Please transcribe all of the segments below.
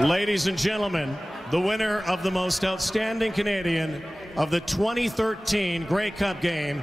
Ladies and gentlemen, the winner of the most outstanding Canadian of the 2013 Grey Cup game,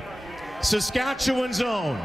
Saskatchewan's own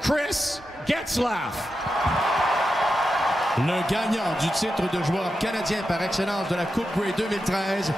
Chris Getzlaf. Le gagnant du titre de joueur canadien par excellence de la Coupe Grey 2013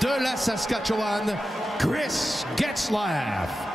de la Saskatchewan, Chris Getzlaf.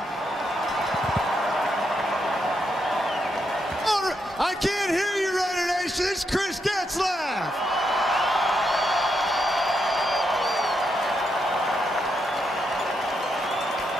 I can't hear you, Rider Nation. It's Chris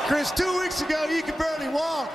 Chris, two weeks ago, you could barely walk.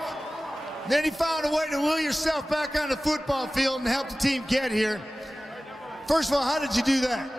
Then you found a way to will yourself back on the football field and help the team get here. First of all, how did you do that?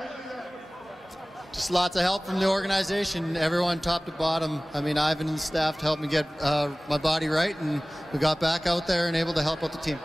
Just lots of help from the organization, everyone top to bottom. I mean, Ivan and the staff helped me get uh, my body right, and we got back out there and able to help out the team.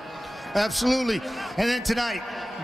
Absolutely. And then tonight,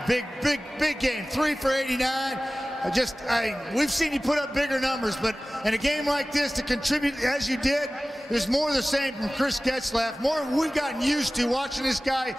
big, big, big game. Three for 89. I just, I, we've seen you put up bigger numbers, but in a game like this to contribute as you did, there's more of the same from Chris Getzlaf. More we've gotten used to watching this guy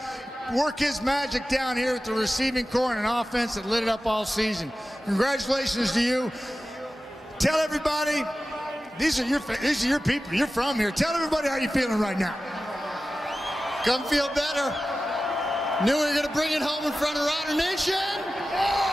work his magic down here at the receiving corps and an offense that lit it up all season. Congratulations to you. Tell everybody, these are your these are your people. You're from here. Tell everybody how you're feeling right now. Come feel better. Knew we were going to bring it home in front of Rider Nation. Yeah.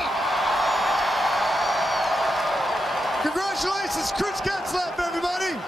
Congratulations, Chris Getzlaf, everybody.